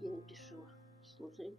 Він пішов служити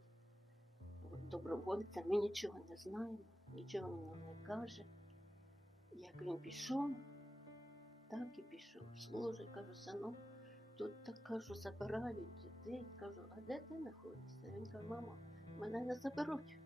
добровольцем. Ми нічого не знаємо, нічого він нам не каже. Як він пішов, так і пішов. Служить, кажу, синок, тут так кажу, забирають дітей. Кажу, а де ти знаходишся? Він каже, мамо, мене не заберуть.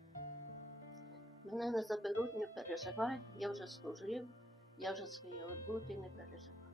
Мене не заберуть, не переживай, я вже служив, я вже своє відбути, не переживай.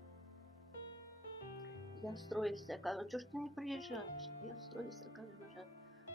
Я строївся, кажу, чого ж ти не приїжджаєш? Я строївся, кажу, вже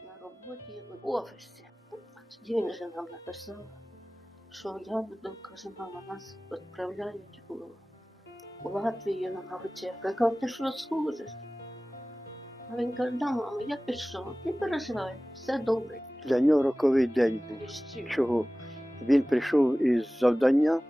на роботі в офісі. А тоді він вже нам написав, що я буду, каже, мама, нас відправляють у, у Латвію на вечірку. Я кажу, ти що служиш? А він каже, да, мама, я пішов, не переживай, все добре. Для нього роковий день був. Чого? Він прийшов із завдання,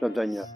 завдання,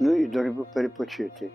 ну і дорогу перепочити.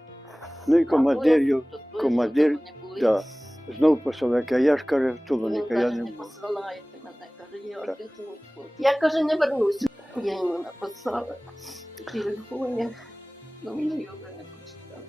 Ну і командир його, командир, да, знов посилає, а я ж каже, в Тулоника, я не можу. посилаєте мене, каже, я Так. Я каже, не вернуся. Я йому написала в телефоні, ну він його не почитав.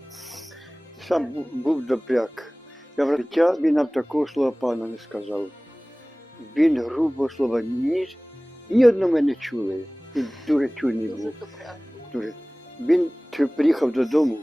Сам був, був добряк. Я в життя він нам такого слова пана не сказав. Він грубого слова ні, ні одного ми не чули. Він дуже чуйний Дуже був. добре. Дуже. Він приїхав додому,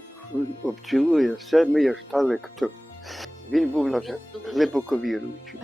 обцілує, все, ми його ждали. Хто. Він був на глибоко віруючий.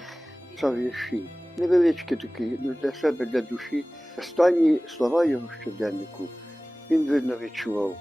Писав вірші. Невеличкі такі, ну, для себе, для душі. Останні слова його щоденнику він видно відчував.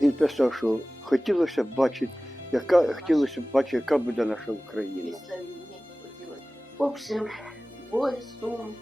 Він писав, що хотілося б бачити, яка хотілося б бачити, яка буде наша Україна. В общем, боль, сум,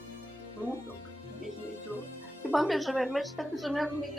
смуток, нічого. Хіба ми живемо? Ми ж так живемо, ми,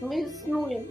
ми існуємо.